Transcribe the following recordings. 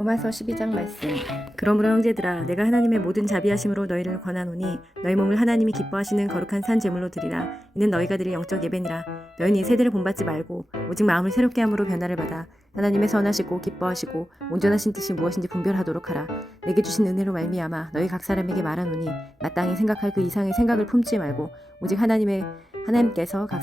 로마서 12장 말씀. 그러므로 형제들아 내가 하나님의 모든 자비하심으로 너희를 권하노니 너희 몸을 하나님이 기뻐하시는 거룩한 산 제물로 드리라. 이는 너희가 드릴 영적 예배니라. 너희는 이 세대를 본받지 말고 오직 마음을 새롭게 함으로 변화를 받아 하나님의 선하시고 기뻐하시고 온전하신 뜻이 무엇인지 분별하도록 하라. 내게 주신 은혜로 말미암아 너희 각 사람에게 말하노니 마땅히 생각할 그 이상의 생각을 품지 말고 오직 하나님의 하나님께서 각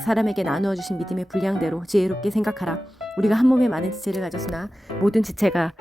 사람에게 나누어 주신 믿음의 분량대로 지혜롭게 생각하라. 우리가 한 몸에 많은 지체를 가졌으나 모든 지체가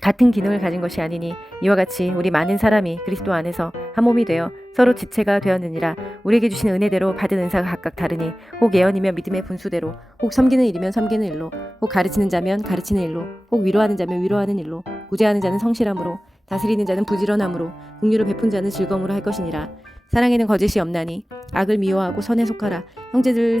같은 기능을 가진 것이 아니니 이와 같이 우리 많은 사람이 그리스도 안에서 한 몸이 되어 서로 지체가 되었느니라. 우리에게 주신 은혜대로 받은 은사가 각각 다르니 혹 예언이면 믿음의 분수대로 혹 섬기는 일이면 섬기는 일로 혹 가르치는 자면 가르치는 일로 혹 위로하는 자면 위로하는 일로 구제하는 자는 성실함으로 다스리는 자는 부지런함으로 긍휼을 베푼 자는 즐거움으로 할 것이니라 사랑에는 거짓이 없나니 악을 미워하고 선에 속하라. 형제들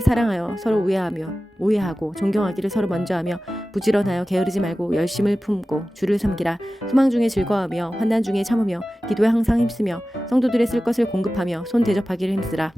사랑하여 서로 우애하며 우애하고 존경하기를 서로 먼저하며 부지런하여 게으르지 말고 열심을 품고 주를 섬기라. 소망 중에 즐거워하며 환난 중에 참으며 기도에 항상 힘쓰며 성도들의 쓸 것을 공급하며 손 대접하기를 힘쓰라.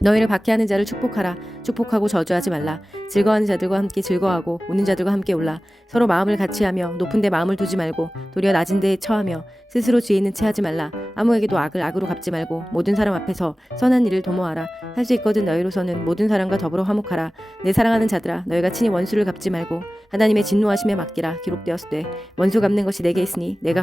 너희를 박해하는 자를 축복하라. 축복하고 저주하지 말라. 즐거워하는 자들과 함께 즐거워하고 우는 자들과 함께 올라. 서로 마음을 같이 하며 높은 데 마음을 두지 말고 도리어 낮은 데에 처하며 스스로 지혜 있는 채 하지 말라 아무에게도 악을 악으로 갚지 말고 모든 사람 앞에서 선한 일을 도모하라. 할 수 있거든 너희로서는 모든 사람과 더불어 화목하라. 내 사랑하는 자들아 너희가 친히 원수를 갚지 말고 하나님의 진노하심에 맡기라. 기록되었으되 원수 갚는 것이 내게 있으니 내가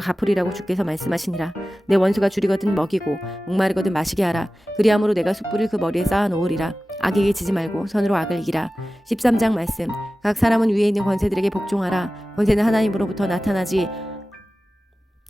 갚으리라고 주께서 말씀하시니라. 내 원수가 줄이거든 먹이고 목마르거든 마시게 하라. 그리함으로 내가 숯불을 그 머리에 쌓아 놓으리라. 악에게 지지 말고 선으로 악을 이기라. 13장 말씀. 각 사람은 위에 있는 권세들에게 복종하라. 권세는 하나님으로부터 나타나지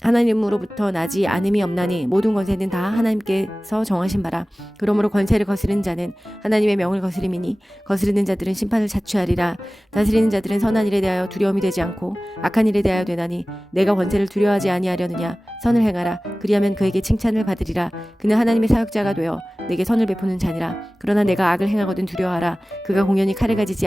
하나님으로부터 나지 않음이 없나니 모든 권세는 다 하나님께서 정하신 바라. 그러므로 권세를 거스르는 자는 하나님의 명을 거스림이니 거스르는 자들은 심판을 자취하리라. 다스리는 자들은 선한 일에 대하여 두려움이 되지 않고 악한 일에 대하여 되나니 내가 권세를 두려워하지 아니하려느냐 선을 행하라. 그리하면 그에게 칭찬을 받으리라. 그는 하나님의 사역자가 되어 내게 선을 베푸는 자니라. 그러나 내가 악을 행하거든 두려워하라. 그가 공연히 칼을 가지지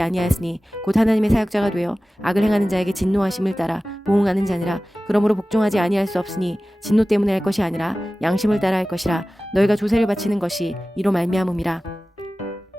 아니하였으니 곧 하나님의 사역자가 되어 악을 행하는 자에게 진노하심을 따라 보응하는 자니라. 그러므로 복종하지 아니 할 수 없으니 진노 때문에 할 것이 아니라 양심을 따라 할 것이라. 너희가 조세를 바치는 것이 이로 말미암음이라.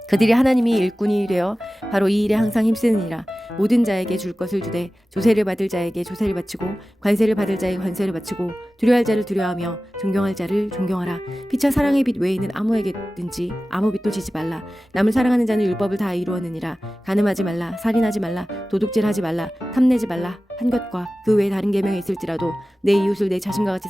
그들이 하나님이 일꾼이 되어 바로 이 일에 항상 힘쓰느니라. 모든 자에게 줄 것을 주되 조세를 받을 자에게 조세를 바치고 관세를 받을 자에게 관세를 바치고 두려워할 자를 두려워하며 존경할 자를 존경하라. 피차 사랑의 빛 외에는 아무에게든지 아무 빛도 지지 말라. 남을 사랑하는 자는 율법을 다 이루었느니라. 간음하지 말라. 살인하지 말라. 도둑질하지 말라. 탐내지 말라. 한 것과 그 외에 다른 계명이 있을지라도 내 이웃을 내 자신과 같이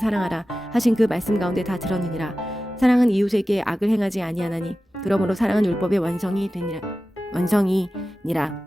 사랑하라 하신 그 말씀 가운데 다 들었느니라. 사랑은 이웃에게 악을 행하지 아니하나니 그러므로 사랑은 율법의 완성이 되니라 완성이니라.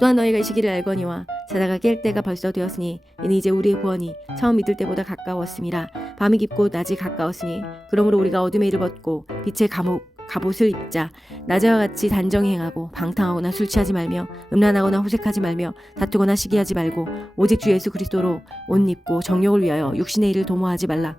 또한 너희가 이 시기를 알거니와 자다가 깰 때가 벌써 되었으니 이는 이제 우리의 구원이 처음 믿을 때보다 가까웠음이라. 밤이 깊고 낮이 가까웠으니 그러므로 우리가 어둠의 일을 벗고 빛의 감옥 갑옷을 입자. 낮에와 같이 단정히 행하고 방탕하거나 술 취하지 말며 음란하거나 호색하지 말며 다투거나 시기하지 말고 오직 주 예수 그리스도로 옷 입고 정욕을 위하여 육신의 일을 도모하지 말라.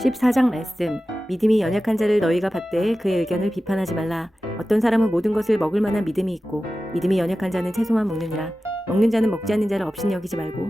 14장 말씀 믿음이 연약한 자를 너희가 받되 그의 의견을 비판하지 말라. 어떤 사람은 모든 것을 먹을 만한 믿음이 있고 믿음이 연약한 자는 채소만 먹느니라. 먹는 자는 먹지 않는 자를 업신 여기지 말고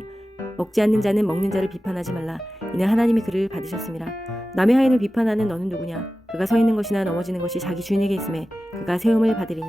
먹지 않는 자는 먹는 자를 비판하지 말라. 이는 하나님이 그를 받으셨습니다. 남의 하인을 비판하는 너는 누구냐? 그가 서 있는 것이나 넘어지는 것이 자기 주인에게 있음에 그가 세움을 받으리니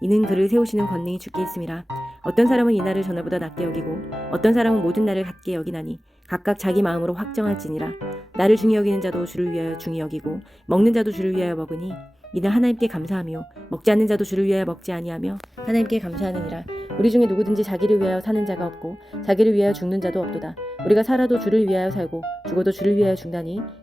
이는 그를 세우시는 권능이 주께 있음이라 어떤 사람은 이 날을 전날보다 낮게 여기고 어떤 사람은 모든 날을 같게 여기나니 각각 자기 마음으로 확정할지니라. 나를 중히 여기는 자도 주를 위하여 중히 여기고 먹는 자도 주를 위하여 먹으니 이는 하나님께 감사하며 먹지 않는 자도 주를 위하여 먹지 아니하며 하나님께 감사하느니라. 우리 중에 누구든지 자기를 위하여 사는 자가 없고 자기를 위하여 죽는 자도 없도다. 우리가 살아도 주를 위하여 살고 죽어도 주를 위하여 죽나니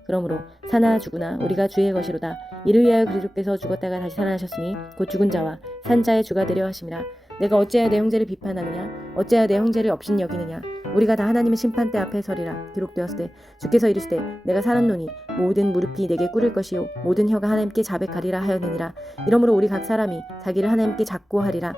그러므로 사나 죽으나 우리가 주의 것이로다. 이를 위하여 그리스도께서 죽었다가 다시 살아나셨으니 곧 죽은 자와 산 자의 주가 되려 하심이라 내가 어찌하여 내 형제를 비판하느냐? 어찌하여 내 형제를 업신 여기느냐? 우리가 다 하나님의 심판대 앞에 서리라. 기록되었으되 주께서 이르시되 내가 살았노니 모든 무릎이 내게 꿇을 것이요 모든 혀가 하나님께 자백하리라 하였느니라. 이러므로 우리 각 사람이 자기를 하나님께 작고 하리라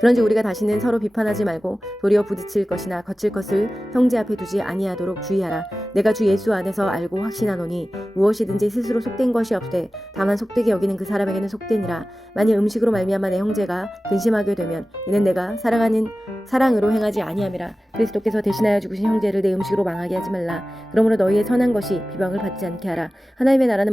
그런지 우리가 다시는 서로 비판하지 말고 도리어 부딪힐 것이나 거칠 것을 형제 앞에 두지 아니하도록 주의하라. 내가 주 예수 안에서 알고 확신하노니 무엇이든지 스스로 속된 것이 없되 다만 속되게 여기는 그 사람에게는 속되니라. 만일 음식으로 말미암아 내 형제가 근심하게 되면 이는 내가 사랑하는 사랑으로 행하지 아니함이라. 그리스도께서 대신하여 죽으신 형제를 내 음식으로 망하게 하지 말라. 그러므로 너희의 선한 것이 비방을 받지 않게 하라. 하나님의 나라는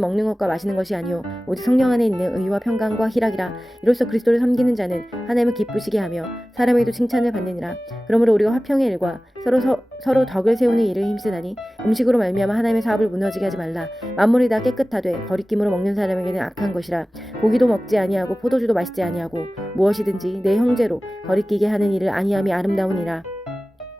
먹는 것과 마시는 것이 아니요. 오직 성령 안에 있는 의와 평강과 희락이라. 이로써 그리스도를 섬기는 자는 하나님을 기쁘시게 하며 사람에게도 칭찬을 받느니라. 그러므로 우리가 화평의 일과 서로 서, 서로 덕을 세우는 일을 힘쓰나니 음식으로 말미암아 하나님의 사업을 무너지게 하지 말라. 만물이 다 깨끗하되 거리낌으로 먹는 사람에게는 악한 것이라. 고기도 먹지 아니하고 포도주도 마시지 아니하고 무엇이든지 내 형제로 거리끼게 하는 일을 아니함이 아름다우니라.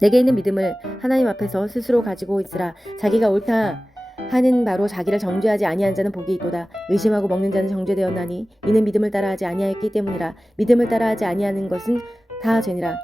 내게 있는 믿음을 하나님 앞에서 스스로 가지고 있으라. 자기가 옳다 하는 바로 자기를 정죄하지 아니한 자는 복이 있도다. 의심하고 먹는 자는 정죄되었나니 이는 믿음을 따라하지 아니하였기 때문이라. 믿음을 따라하지 아니하는 것은 다 죄니라.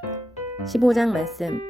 15장 말씀.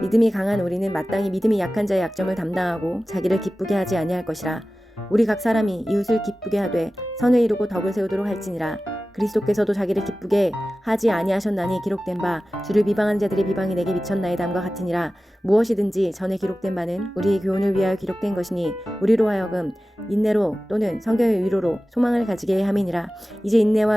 믿음이 강한 우리는 마땅히 믿음이 약한 자의 약점을 담당하고 자기를 기쁘게 하지 아니할 것이라. 우리 각 사람이 이웃을 기쁘게 하되 선을 이루고 덕을 세우도록 할지니라. 그리스도께서도 자기를 기쁘게 하지 아니하셨나니 기록된 바 주를 비방하는 자들의 비방이 내게 미쳤나이다함과 같으니라. 무엇이든지 전에 기록된 바는 우리의 교훈을 위하여 기록된 것이니 우리로 하여금 인내로 또는 성경의 위로로 소망을 가지게 함이니라. 이제 인내와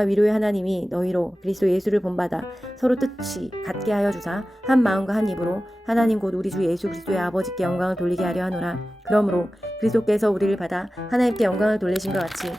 위로의 하나님이 너희로 그리스도 예수를 본받아 서로 뜻이 같게 하여 주사 한 마음과 한 입으로 하나님 곧 우리 주 예수 그리스도의 아버지께 영광을 돌리게 하려 하노라. 그러므로 그리스도께서 우리를 받아 하나님께 영광을 돌리신 것 같이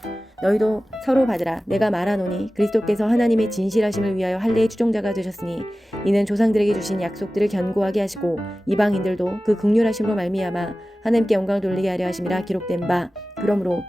너희도 서로 받으라. 내가 말하노니 그리스도께서 하나님의 진실하심을 위하여 할례의 추종자가 되셨으니 이는 조상들에게 주신 약속들을 견고하게 하시고 이방인들도 그 극률하심으로 말미암아 하나님께 영광을 돌리게 하려 하심이라 기록된 바. 그러므로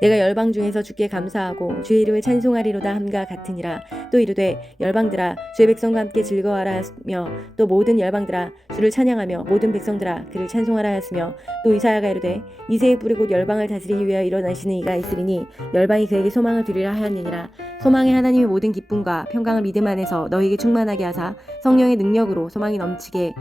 내가 열방 중에서 주께 감사하고 주의 이름을 찬송하리로다 함과 같으니라. 또 이르되 열방들아 주의 백성과 함께 즐거워하라 하며 또 모든 열방들아 주를 찬양하며 모든 백성들아 그를 찬송하라 하였으며 또 이사야가 이르되 이새의 뿌리 곧 열방을 다스리기 위하여 일어나시는 이가 있으리니 열방이 그에게 소망을 두리라 하였느니라. 소망의 하나님의 모든 기쁨과 평강을 믿음 안에서 너희에게 충만하게 하사 성령의 능력으로 소망이 넘치게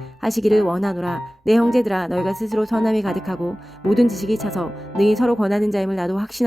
하시기를 원하노라. 내 형제들아 너희가 스스로 선함이 가득하고 모든 지식이 차서 능히 서로 권하는 자임을 나도 확신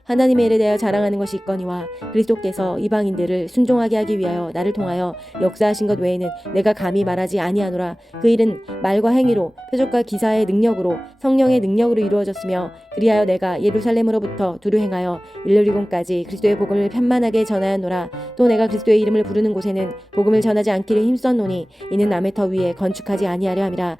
하나님의 일에 대하여 자랑하는 것이 있거니와 그리스도께서 이방인들을 순종하게 하기 위하여 나를 통하여 역사하신 것 외에는 내가 감히 말하지 아니하노라. 그 일은 말과 행위로 표적과 기사의 능력으로 성령의 능력으로 이루어졌으며 그리하여 내가 예루살렘으로부터 두루 행하여 일루리곤까지 그리스도의 복음을 편만하게 전하였노라. 또 내가 그리스도의 이름을 부르는 곳에는 복음을 전하지 않기를 힘썼노니 이는 남의 터 위에 건축하지 아니하려 함이라.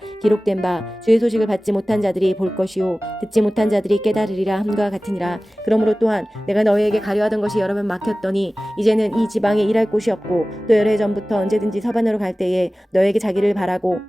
기록된 바 주의 소식을 받지 못한 자들이 볼 것이요 듣지 못한 자들이 깨달으리라 함과 같으니라. 그러므로 또한 내가 너희에게 가려하던 것이 여러 번 막혔더니 이제는 이 지방에 일할 곳이 없고 또 여러 해 전부터 언제든지 서반으로 갈 때에 너에게 자기를 바라고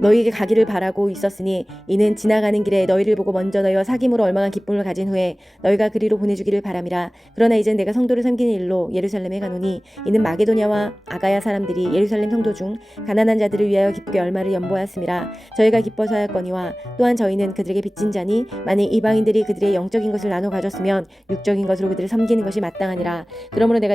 너희에게 가기를 바라고 있었으니 이는 지나가는 길에 너희를 보고 먼저 너희와 사귐으로 얼마나 기쁨을 가진 후에 너희가 그리로 보내주기를 바람이라. 그러나 이젠 내가 성도를 섬기는 일로 예루살렘에 가노니 이는 마게도냐와 아가야 사람들이 예루살렘 성도 중 가난한 자들을 위하여 기쁘게 얼마를 연보하였음이라. 저희가 기뻐서 하였거니와 또한 저희는 그들에게 빚진 자니 만일 이방인들이 그들의 영적인 것을 나눠 가졌으면 육적인 것으로 그들을 섬기는 것이 마땅하니라. 그러므로 내가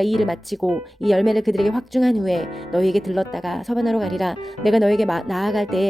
이 일을 마치고 이 열매를 그들에게 확증한 후에 너희에게 들렀다가 서반하러 가리라. 내가 너에게 마- 나아갈 때에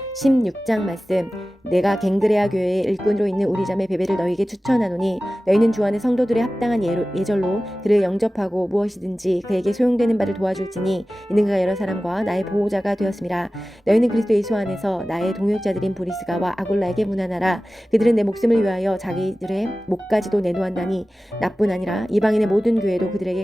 16장 말씀. 내가 갱그레아 교회의 일꾼으로 있는 우리 자매 베베를 너희에게 추천하노니 너희는 주 안에 성도들의 합당한 예절로 그를 영접하고 무엇이든지 그에게 소용되는 바를 도와줄지니 이는 그가 여러 사람과 나의 보호자가 되었습니다. 너희는 그리스도 예수 안에서 나의 동역자들인 브리스가와 아골라에게 문안하라. 그들은 내 목숨을 위하여 자기들의 목까지도 내놓았다니 나뿐 아니라 이방인의 모든 교회도 그들에게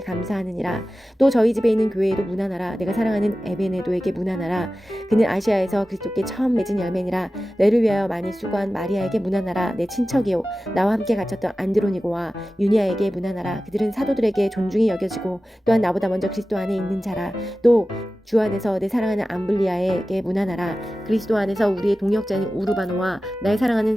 감사하느니라. 또 저희 집에 있는 교회에도 문안하라. 내가 사랑하는 에베네도에게 문안하라. 그는 아시아에서 그리스도께 처음 맺은 열매니라 너희를 위하여 많이 수고한 마리아에게 문안하라. 내 친척이요. 나와 함께 갇혔던 안드로니고와 유니아에게 문안하라. 그들은 사도들에게 존중이 여겨지고 또한 나보다 먼저 그리스도 안에 있는 자라. 또 주 안에서 내 사랑하는 암블리아에게 문안하라. 그리스도 안에서 우리의 동역자인 우르바노와 나의 사랑하는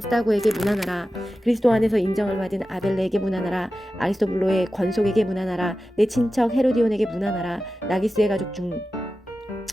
스타고에게 문안하라. 그리스도 안에서 인정을 받은 아벨레에게 문안하라. 아리스토블로의 권속에게 문안하라. 내 친척 헤로디온에게 문안하라. 나기스의 가족 중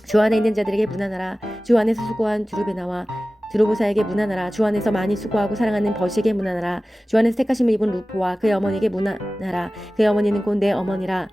주 안에 있는 자들에게 문안하라. 주 안에서 수고한 두루베나와 드로보사에게 문안하라. 주 안에서 많이 수고하고 사랑하는 버시에게 문안하라. 주 안에서 택하심을 입은 루포와 그의 어머니에게 문안하라. 그의 어머니는 곧 내 어머니라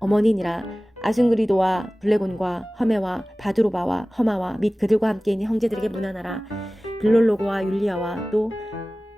어머니니라. 아승그리도와 블레곤과 허메와 바드로바와 허마와 및 그들과 함께 있는 형제들에게 문안하라. 빌롤로고와 율리아와 또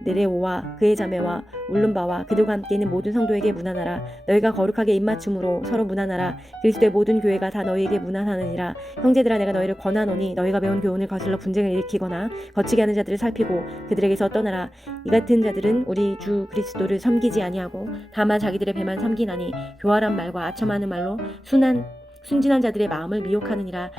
네레오와 그의 자매와 울름바와 그들과 함께 있는 모든 성도에게 문안하라. 너희가 거룩하게 입맞춤으로 서로 문안하라. 그리스도의 모든 교회가 다 너희에게 문안하느니라. 형제들아 내가 너희를 권하노니 너희가 배운 교훈을 거슬러 분쟁을 일으키거나 거치게 하는 자들을 살피고 그들에게서 떠나라. 이 같은 자들은 우리 주 그리스도를 섬기지 아니하고 다만 자기들의 배만 섬기나니 교활한 말과 아첨하는 말로 순한 순진한 자들의 마음을 미혹하느니라.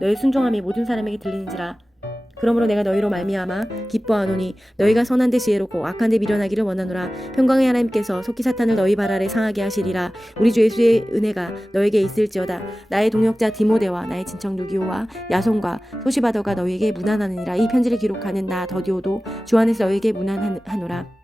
너희 순종함이 모든 사람에게 들리는지라 그러므로 내가 너희로 말미암아 기뻐하노니 너희가 선한 데 지혜롭고 악한 데 미련하기를 원하노라. 평강의 하나님께서 속히 사탄을 너희 발 아래 상하게 하시리라. 우리 주 예수의 은혜가 너에게 있을지어다. 나의 동역자 디모데와 나의 친척 누기오와 야손과 소시바더가 너희에게 무난하느니라. 이 편지를 기록하는 나 더디오도 주 안에서 너희에게 무난하노라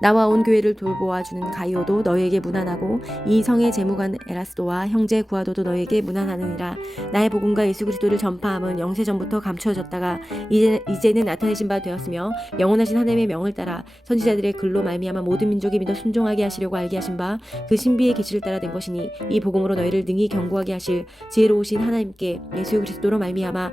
나와 온 교회를 돌보아 주는 가이오도 너희에게 무난하고 이 성의 재무관 에라스도와 형제 구하도도 너희에게 무난하느니라 나의 복음과 예수 그리스도를 전파함은 영세 전부터 감추어졌다가 이제, 이제는 나타내신 바 되었으며 영원하신 하나님의 명을 따라 선지자들의 글로 말미암아 모든 민족이 믿어 순종하게 하시려고 알게 하신 바 그 신비의 계시를 따라 된 것이니 이 복음으로 너희를 능히 경고하게 하실 지혜로우신 하나님께 예수 그리스도로 말미암아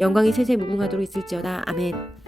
영광이 세세 무궁하도록 있을지어다 아멘.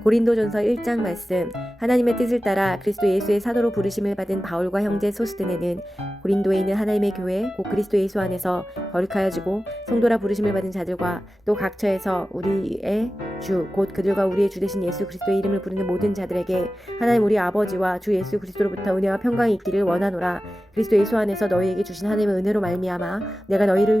고린도전서 1장 말씀. 하나님의 뜻을 따라 그리스도 예수의 사도로 부르심을 받은 바울과 형제 소스데네는 고린도에 있는 하나님의 교회 곧 그리스도 예수 안에서 거룩하여지고 성도라 부르심을 받은 자들과 또 각처에서 우리의 주 곧 그들과 우리의 주 되신 예수 그리스도의 이름을 부르는 모든 자들에게 하나님 우리 아버지와 주 예수 그리스도로부터 은혜와 평강이 있기를 원하노라. 그리스도 예수 안에서 너희에게 주신 하나님의 은혜로 말미암아 내가 너희를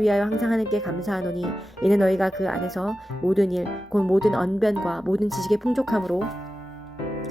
위하여 항상 하나님께 감사하노니 이는 너희가 그 안에서 모든 일 곧 모든 언변과 모든 지식의 풍 족함으로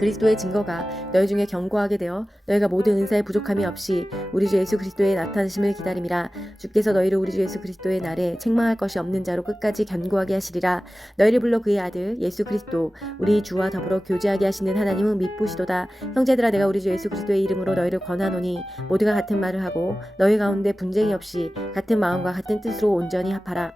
그리스도의 증거가 너희 중에 견고하게 되어 너희가 모든 은사의 부족함이 없이 우리 주 예수 그리스도의 나타나심을 기다림이라. 주께서 너희를 우리 주 예수 그리스도의 날에 책망할 것이 없는 자로 끝까지 견고하게 하시리라. 너희를 불러 그의 아들 예수 그리스도 우리 주와 더불어 교제하게 하시는 하나님은 믿부시도다. 형제들아 내가 우리 주 예수 그리스도의 이름으로 너희를 권하노니 모두가 같은 말을 하고 너희 가운데 분쟁이 없이 같은 마음과 같은 뜻으로 온전히 합하라.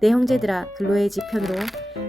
내 형제들아 근로의 지편으로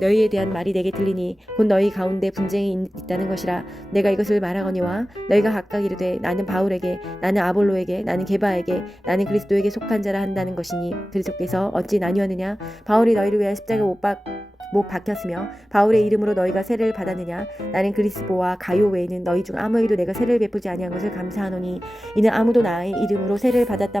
너희에 대한 말이 내게 들리니 곧 너희 가운데 분쟁이 있- 있다는 것이라 내가 이것을 말하거니와 너희가 각각 이르되 나는 바울에게 나는 아볼로에게 나는 게바에게 나는 그리스도에게 속한 자라 한다는 것이니 그리스도께서 어찌 나뉘었느냐? 바울이 너희를 위하여 십자가에 못 박, 못 박혔으며 바울의 이름으로 너희가 세례를 받았느냐? 나는 그리스보와 가요 외에는 너희 중 아무에게도 내가 세례를 베풀지 아니한 것을 감사하노니 이는 아무도 나의 이름으로 세례를 받았다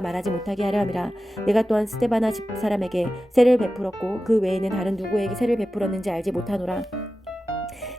말하지 못하게 하려 함이라. 내가 또한 스테바나 집 사람에게 세례를 베풀었고 그 외에는 다른 누구에게 세례를 베풀었는지 알지 못하노라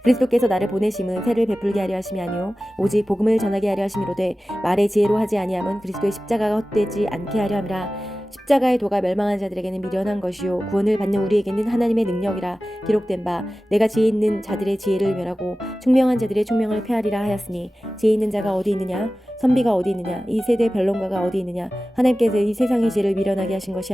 그리스도께서 나를 보내심은 세를 베풀게 하려 하심이 아니요 오직 복음을 전하게 하려 하심이로되 말의 지혜로 하지 아니함은 그리스도의 십자가가 헛되지 않게 하려 함이라. 십자가의 도가 멸망한 자들에게는 미련한 것이요. 구원을 받는 우리에게는 하나님의 능력이라. 기록된 바 내가 지혜 있는 자들의 지혜를 멸하고 총명한 자들의 총명을 폐하리라 하였으니 지혜 있는 자가 어디 있느냐 선비가 어디 있느냐? 이 세대 변론가가 어디 있느냐? 하나님께서 이 세상의 지혜를 미련하게 하신 것이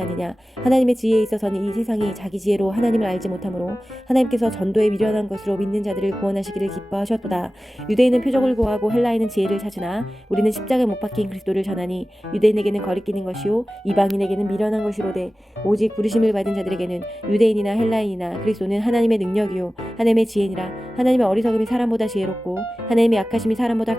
아니냐? 하나님의 지혜에 있어서는 이 세상이 자기 지혜로 하나님을 알지 못하므로 하나님께서 전도에 미련한 것으로 믿는 자들을 구원하시기를 기뻐하셨도다. 유대인은 표적을 구하고 헬라인은 지혜를 찾으나 우리는 십자가에 못 박힌 그리스도를 전하니 유대인에게는 거리끼는 것이요 이방인에게는 미련한 것이로되 오직 부르심을 받은 자들에게는 유대인이나 헬라인이나 그리스도는 하나님의 능력이요 하나님의 지혜니라. 하나님의 어리석음이 사람보다 지혜롭고 하나님의 약하심이 사람보다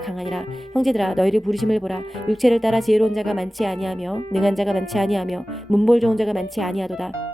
강하니라. 형제들아 너희 를 부르심을 보라. 육체를 따라 지혜로운 자가 많지 아니하며 능한 자가 많지 아니하며 문볼 좋은 자가 많지 아니하도다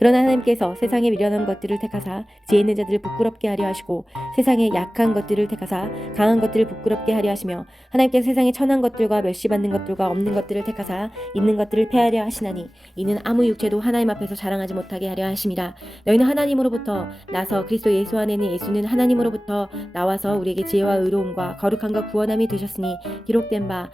그러나 하나님께서 세상에 미련한 것들을 택하사 지혜 있는 자들을 부끄럽게 하려 하시고 세상에 약한 것들을 택하사 강한 것들을 부끄럽게 하려 하시며 하나님께서 세상에 천한 것들과 멸시받는 것들과 없는 것들을 택하사 있는 것들을 폐하려 하시나니 이는 아무 육체도 하나님 앞에서 자랑하지 못하게 하려 하심이라 너희는 하나님으로부터 나서 그리스도 예수 안에는 예수는 하나님으로부터 나와서 우리에게 지혜와 의로움과 거룩함과 구원함이 되셨으니 기록된 바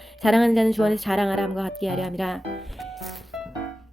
자랑하는 자는 주 안에서 자랑하라 함과 같게 하려 함이라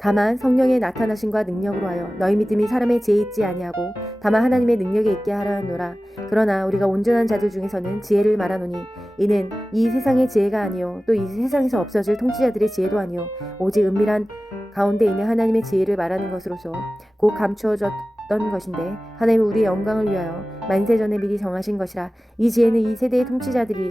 다만 성령의 나타나심과 능력으로 하여 너희 믿음이 사람의 지혜 있지 아니하고 다만 하나님의 능력에 있게 하려 하노라. 그러나 우리가 온전한 자들 중에서는 지혜를 말하노니 이는 이 세상의 지혜가 아니요 또 이 세상에서 없어질 통치자들의 지혜도 아니요 오직 은밀한 가운데 있는 하나님의 지혜를 말하는 것으로서 곧 감추어졌 던 것인데 하나님은 우리의 영광을 위하여 만세 전에 미리 정하신 것이라 이 지혜는 이 세대의 통치자들이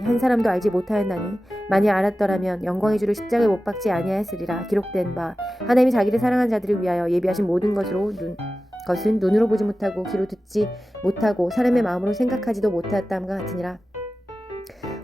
한 사람도 알지 못하였나니 만일 알았더라면 영광의 주를 십자가에 못 박지 아니하였으리라 기록된 바 하나님이 자기를 사랑한 자들을 위하여 예비하신 모든 것으로 눈 것은 눈으로 보지 못하고 귀로 듣지 못하고 사람의 마음으로 생각하지도 못하였다함과 같으니라.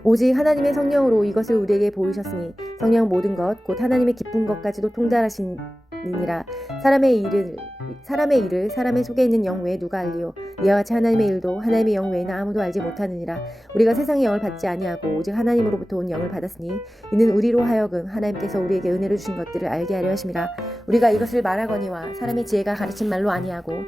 오직 하나님의 성령으로 이것을 우리에게 보이셨으니 성령 모든 것 곧 하나님의 기쁜 것까지도 통달하시 느니라. 사람의 일을 사람의 일을 사람의 속에 있는 영 외에 누가 알리요? 이와 같이 하나님의 일도 하나님의 영 외에는 아무도 알지 못하느니라. 우리가 세상의 영을 받지 아니하고 오직 하나님으로부터 온 영을 받았으니 이는 우리로 하여금 하나님께서 우리에게 은혜를 주신 것들을 알게 하려 하심이라. 우리가 이것을 말하거니와 사람의 지혜가 가르친 말로 아니하고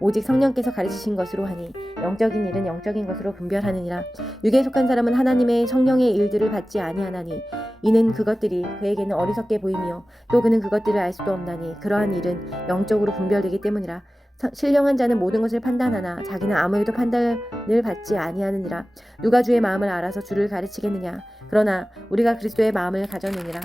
오직 성령께서 가르치신 것으로 하니 영적인 일은 영적인 것으로 분별하느니라. 육에 속한 사람은 하나님의 성령의 일들을 받지 아니하나니 이는 그것들이 그에게는 어리석게 보이며 또 그는 그것들을 알 수도 없나니 그러한 일은 영적으로 분별되기 때문이라 서- 신령한 자는 모든 것을 판단하나 자기는 아무에도 판단을 받지 아니하느니라. 누가 주의 마음을 알아서 주를 가르치겠느냐? 그러나 우리가 그리스도의 마음을 가졌느니라.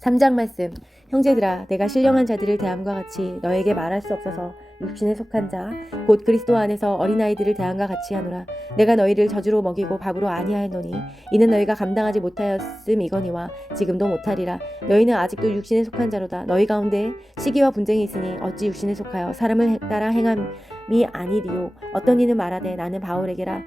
3장 말씀. 형제들아 내가 신령한 자들을 대함과 같이 너에게 말할 수 없어서 육신에 속한 자 곧 그리스도 안에서 어린아이들을 대함과 같이 하노라. 내가 너희를 저주로 먹이고 밥으로 아니하였노니 이는 너희가 감당하지 못하였음 이거니와 지금도 못하리라. 너희는 아직도 육신에 속한 자로다. 너희 가운데 시기와 분쟁이 있으니 어찌 육신에 속하여 사람을 따라 행함 이 아니리요. 어떤 이는 말하되 나는 바울에게라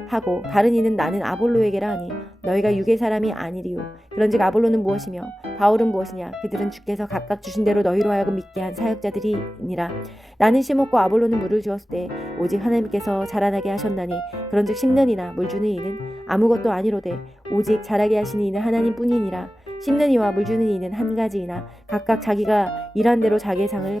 하고 다른 이는 나는 아볼로에게라 하니 너희가 육의 사람이 아니리요. 그런즉 아볼로는 무엇이며 바울은 무엇이냐? 그들은 주께서 각각 주신 대로 너희로 하여금 믿게 한 사역자들이니라. 나는 심었고 아볼로는 물을 주었을 때 오직 하나님께서 자라나게 하셨나니 그런즉 심는 이나 물 주는 이는 아무것도 아니로되 오직 자라게 하시는 이는 하나님뿐이니라 심는 이와 물 주는 이는 한 가지이나 각각 자기가 일한 대로 자기의 상을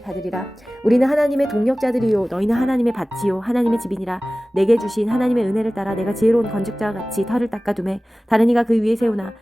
받으리라. 우리는 하나님의 동력자들이요 너희는 하나님의 밭이요 하나님의 집이니라. 내게 주신 하나님의 은혜를 따라 내가 지혜로운 건축자와 같이 털을 닦아두매 다른 이가 그 위에 세우나.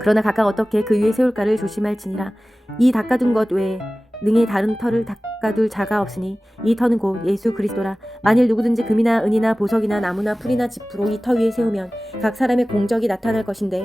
그러나 각각 어떻게 그 위에 세울까를 조심할지니라. 이 닦아둔 것 외에 능히 다른 터를 닦아둘 자가 없으니 이 터는 곧 예수 그리스도라. 만일 누구든지 금이나 은이나 보석이나 나무나 풀이나 지프로 이 터 위에 세우면 각 사람의 공적이 나타날 것인데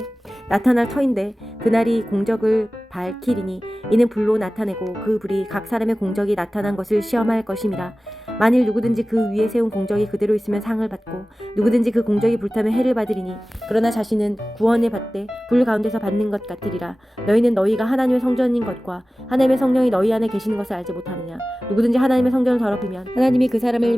나타날 터인데 그날이 공적을 밝히리니 이는 불로 나타내고 그 불이 각 사람의 공적이 나타난 것을 시험할 것임이라. 만일 누구든지 그 위에 세운 공적이 그대로 있으면 상을 받고 누구든지 그 공적이 불타면 해를 받으리니 그러나 자신은 구원을 받되 불 가운데서 받는 것 같으리라. 너희는 너희가 하나님의 성전인 것과 하나님의 성령이 너희 안에 계시는 것을 알지 못하느냐. 누구든지 하나님의 성전을 더럽히면 하나님이 그 사람을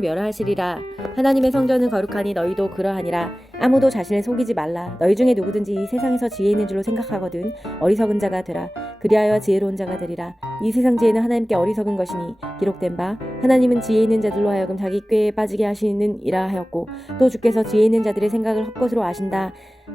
멸하시리라. 하나님의 성전은 거룩하니 너희도 그러하니라. 아무도 자신을 속이지 말라. 너희 중에 누구든지 이 세상에서 지혜 있는 줄로 생각하거든 어리석은 자가 되라. 그리하여 지혜로운 자가 되리라 이 세상 지혜는 하나님께 어리석은 것이니 기록된 바 하나님은 지혜 있는 자들로 하여금 자기 꾀에 빠지게 하시느니라 하였고 또 주께서 지혜 있는 자들의 생각을 헛것으로 아신다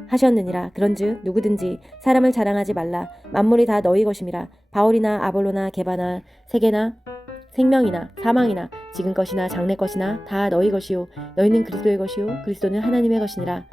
하셨느니라. 그런즉 누구든지 사람을 자랑하지 말라. 만물이 다 너희 것임이라. 바울이나 아볼로나 게바나 세계나 생명이나 사망이나 지금 것이나 장래 것이나 다 너희 것이요. 너희는 그리스도의 것이요. 그리스도는 하나님의 것이니라.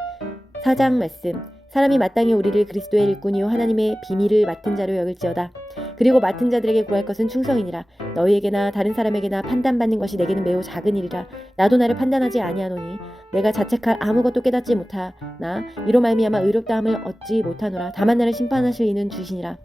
사장 말씀 사람이 마땅히 우리를 그리스도의 일꾼이요 하나님의 비밀을 맡은 자로 여길지어다. 그리고 맡은 자들에게 구할 것은 충성이니라. 너희에게나 다른 사람에게나 판단받는 것이 내게는 매우 작은 일이라. 나도 나를 판단하지 아니하노니 내가 자책할 아무것도 깨닫지 못하나 이로 말미암아 의롭다함을 얻지 못하노라. 다만 나를 심판하실 이는 주시니라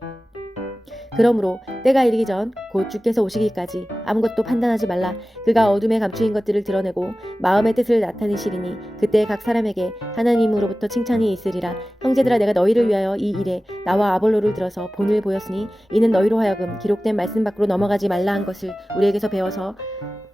그러므로 때가 이르기 전 곧 주께서 오시기까지 아무것도 판단하지 말라. 그가 어둠에 감추인 것들을 드러내고 마음의 뜻을 나타내시리니 그때 각 사람에게 하나님으로부터 칭찬이 있으리라. 형제들아 내가 너희를 위하여 이 일에 나와 아볼로를 들어서 본을 보였으니 이는 너희로 하여금 기록된 말씀 밖으로 넘어가지 말라 한 것을 우리에게서 배워서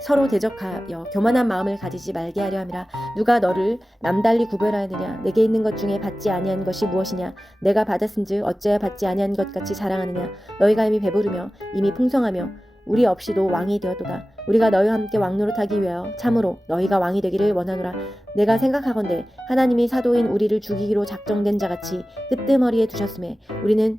서로 대적하여 교만한 마음을 가지지 말게 하려 함이라. 누가 너를 남달리 구별하느냐? 내게 있는 것 중에 받지 아니한 것이 무엇이냐? 내가 받았은즉 어찌하여 받지 아니한 것 같이 자랑하느냐? 너희가 이미 배부르며 이미 풍성하며 우리 없이도 왕이 되었도다. 우리가 너희와 함께 왕노릇하기 위하여 참으로 너희가 왕이 되기를 원하노라. 내가 생각하건대 하나님이 사도인 우리를 죽이기로 작정된 자같이 끄트머리에 두셨음에 우리는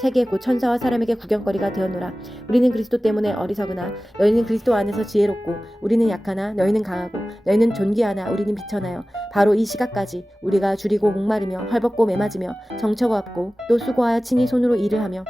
세계 곧 천사와 사람에게 구경거리가 되었노라. 우리는 그리스도 때문에 어리석으나 너희는 그리스도 안에서 지혜롭고 우리는 약하나 너희는 강하고 너희는 존귀하나 우리는 비천하여 바로 이 시각까지 우리가 줄이고 목마르며 헐벗고 매맞으며 정처가 없고 또 수고하여 친히 손으로 일을 하며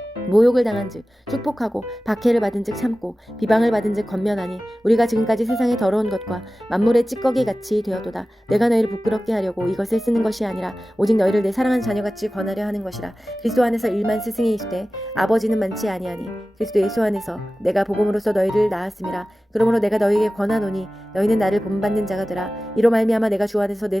모욕을 당한즉 축복하고 박해를 받은즉 참고 비방을 받은즉 건면하니 우리가 지금까지 세상의 더러운 것과 만물의 찌꺼기 같이 되었도다. 내가 너희를 부끄럽게 하려고 이것을 쓰는 것이 아니라 오직 너희를 내 사랑하는 자녀같이 권하려 하는 것이라. 그리스도 안에서 일만 스승이 있으되 아버지는 많지 아니하니 그리스도 예수 안에서 내가 복음으로써 너희를 낳았음이라. 그러므로 내가 너희에게 권하노니 너희는 나를 본받는 자가 되라. 이로 말미암아 내가 주 안에서 내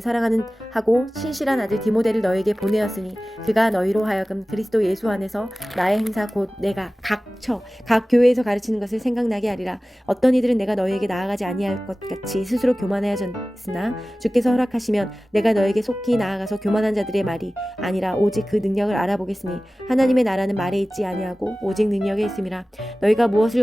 사랑하는 하고 신실한 아들 디모데를 너희에게 보내었으니 그가 너희로 하여금 그리스도 예수 안에서 나의 행사 곧 내가 각처 각 교회에서 가르치는 것을 생각나게 하리라. 어떤 이들은 내가 너희에게 나아가지 아니할 것 같이 스스로 교만하여졌으나 주께서 허락하시면 내가 너에게 속히 나아가서 교만한 자들의 말이 아니라 오직 그 능력을 알아보겠으니 하나님의 나라는 말에 있지 아니하고 오직 능력에 있음이라. 너희가 무엇을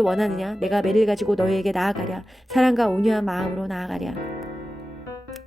원하느냐? 내가 매를 가지고 너희에게 나아가랴. 사랑과 온유한 마음으로 나아가랴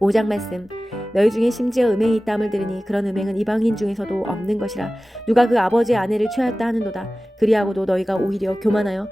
5장 말씀. 너희 중에 심지어 음행이 있다 함을 들으니 그런 음행은 이방인 중에서도 없는 것이라. 누가 그 아버지의 아내를 취하였다 하는도다. 그리하고도 너희가 오히려 교만하여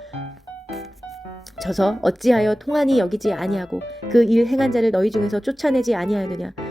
져서 어찌하여 통한이 여기지 아니하고 그 일 행한 자를 너희 중에서 쫓아내지 아니하였느냐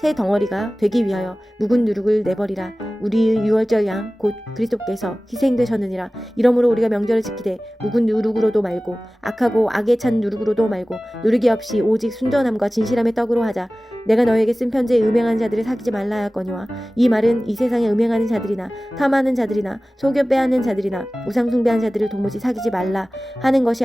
새 덩어리가 되기 위하여 묵은 누룩을 내버리라. 우리의 유월절 양 곧 그리스도께서 희생되셨느니라. 이러므로 우리가 명절을 지키되 묵은 누룩으로도 말고 악하고 악에 찬 누룩으로도 말고 누룩이 없이 오직 순전함과 진실함의 떡으로 하자. 내가 너에게 쓴 편지에 음행하는 자들을 사귀지 말라 하였거니와 이 말은 이 세상에 음행하는 자들이나 탐하는 자들이나 속여 빼앗는 자들이나 우상 숭배하는 자들을 도무지 사귀지 말라 하는 것이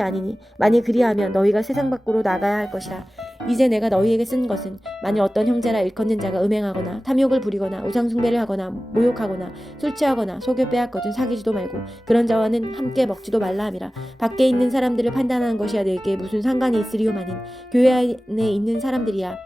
아니니 만일 그리하면 너희가 세상 밖으로 나가야 할 것이라 이제 내가 너희에게 쓴 것은 만일 어떤 형제라 일컫는 자가 음행하거나 탐욕을 부리거나 우상 숭배를 하거나 모욕하거나 술 취하거나 속여 빼앗거든 사귀지도 말고 그런 자와는 함께 먹지도 말라 함이라. 밖에 있는 사람들을 판단하는 것이야 내게 무슨 상관이 있으리오마는 교회 안에 있는 사람들이야.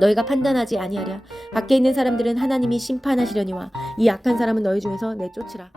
너희가 판단하지 아니하랴. 밖에 있는 사람들은 하나님이 심판하시려니와 이 악한 사람은 너희 중에서 내쫓으라